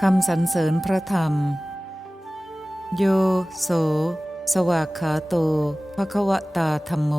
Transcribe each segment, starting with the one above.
คำสรรเสริญพระธรรม โยโส สวากขาโตภควตาธรรมโม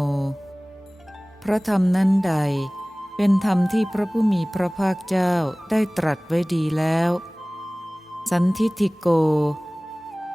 พระธรรมนั้นใด เป็นธรรมที่พระผู้มีพระภาคเจ้าได้ตรัสไว้ดีแล้ว สันทิฏฐิโก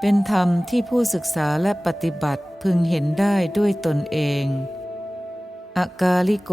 เป็นธรรมที่ผู้ศึกษาและปฏิบัติพึงเห็นได้ด้วยตนเองอากาลิโก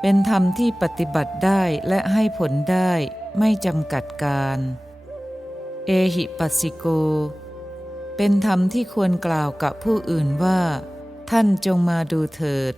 เป็นธรรมที่ปฏิบัติได้และให้ผลได้ ไม่จำกัดการ เอหิปัสสิโก เป็นธรรมที่ควรกล่าวกับผู้อื่นว่า ท่านจงมาดูเถิด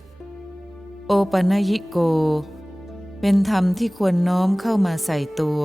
โอปนยิโก เป็นธรรมที่ควรน้อมเข้ามาใส่ตัว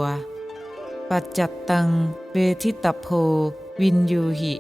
ปัจจัตตัง เวทิตโพ วินยูหิ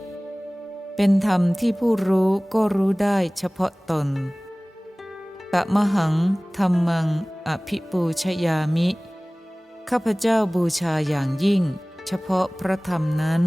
เป็นธรรมที่ผู้รู้ก็รู้ได้เฉพาะตนตะมหังธรรมัง อภิปูชยามิ ข้าพเจ้าบูชาอย่างยิ่ง เฉพาะพระธรรมนั้น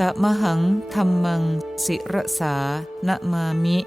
ตะมหังธรรมัง สิรสาณมามิ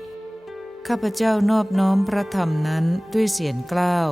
ข้าพเจ้านอบน้อมพระธรรมนั้นด้วยเสียงกล้าว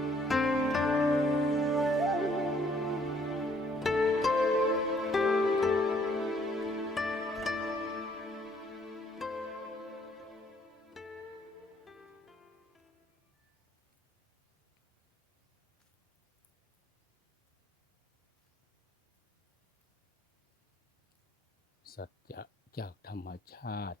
สัจจะจากธรรมชาติ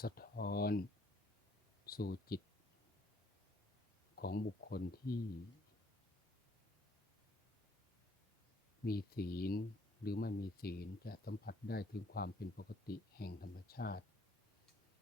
สะท้อน สู่จิต ของบุคคลที่ มีศีลหรือไม่มีศีลจะสัมผัสได้ถึงความเป็นปกติแห่งธรรมชาติ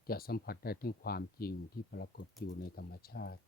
จะสัมผัสได้ถึงความจริงที่ปรากฏอยู่ในธรรมชาติ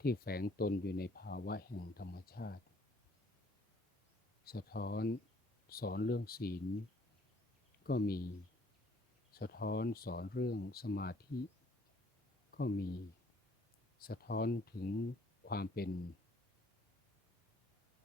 ที่แฝงตนอยู่ในภาวะแห่งธรรมชาติ สะท้อนสอนเรื่องศีล ก็มี สะท้อนสอนเรื่องสมาธิ ก็มี สะท้อนถึงความเป็น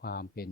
ความเป็น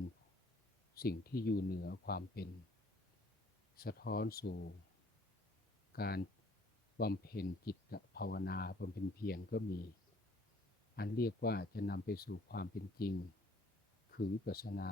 สิ่งที่อยู่เหนือความเป็น สะท้อนสู่ การบำเพ็ญจิตภาวนาบำเพ็ญเพียรก็มี อันเรียกว่าจะนำไปสู่ความเป็นจริง คือวิปัสสนา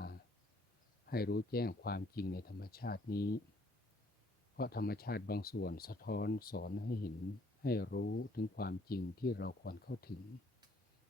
ให้รู้แจ้งความจริงในธรรมชาตินี้ เพราะธรรมชาติบางส่วนสะท้อนสอนให้เห็นให้รู้ถึงความจริงที่เราควรเข้าถึง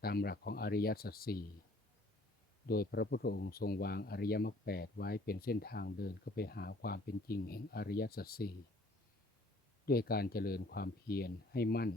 ตามหลักของอริยสัจสี่โดยพระพุทธองค์ทรงวางอริยมรรคแปดไว้เป็นเส้นทางเดินก็ไปหาความเป็นจริงแห่งอริยสัจสี่ด้วยการเจริญความเพียรให้มั่น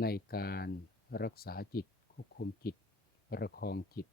ในการรักษาจิตควบคุมจิต ประคองจิต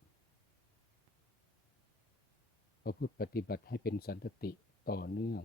ประพฤติปฏิบัติให้เป็นสันตติต่อเนื่อง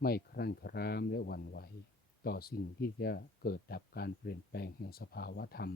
ไม่ครั่นคร้ามและหวั่นไหว ต่อสิ่งที่จะเกิดดับการเปลี่ยนแปลงแห่งสภาวะธรรม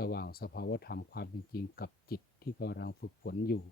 ระหว่างสภาวะธรรมความเป็นจริงกับจิตที่กำลังฝึกฝนอยู่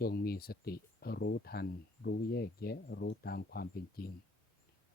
จงมีสติรู้ทัน รู้แยกแยะรู้ตามความเป็นจริง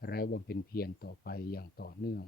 แล้วบำเพ็ญเพียรต่อไปอย่างต่อเนื่อง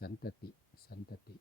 สันตติ สันตติ